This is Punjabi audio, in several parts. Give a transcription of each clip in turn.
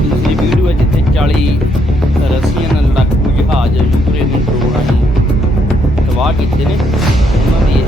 ਦੂਸਰੀ ਵੀਡੀਓ ਹੈ ਜਿੱਥੇ 40 ਰਸੀਆਂ ਨਾਲ ਲੜਾਕੂ ਜਹਾਜ਼ ਯੂਕਰੇਨੀ ਡਰੋਨ ਰਾਹੀਂ ਤਬਾਹ ਕੀਤੇ ਨੇ। ਉਹਨਾਂ ਦੀ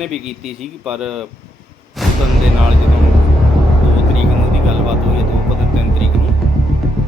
ਪਰ ਪੁਤਨ ਦੇ ਨਾਲ ਜਦੋਂ 2 ਤਰੀਕ ਨੂੰ ਦੀ ਗੱਲਬਾਤ ਹੋਈ ਹੈ 2 ਪਤਾ 3 ਤਰੀਕ ਨੂੰ,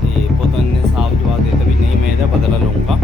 ਤੇ ਪੁਤਨ ਨੇ ਸਾਫ਼ ਜਵਾਬ ਦੇ ਦਿੱਤਾ ਵੀ ਨਹੀਂ, ਮੈਂ ਇਹਦਾ ਬਦਲਾ ਲਵਾਂਗਾ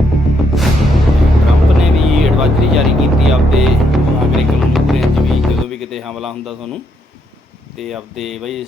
ਟਰੰਪ ਨੇ ਵੀ ਐਡਵਾਈਜ਼ਰੀ ਜਾਰੀ ਕੀਤੀ ਆਪਦੇ ਨਾਗਰਿਕਾਂ ਨੂੰ ਯੂਕਰੇਨ 'ਚ ਵੀ ਜਦੋਂ ਵੀ ਕਿਤੇ ਹਮਲਾ ਹੁੰਦਾ ਤੁਹਾਨੂੰ, ਤੇ ਆਪਦੇ ਬਈ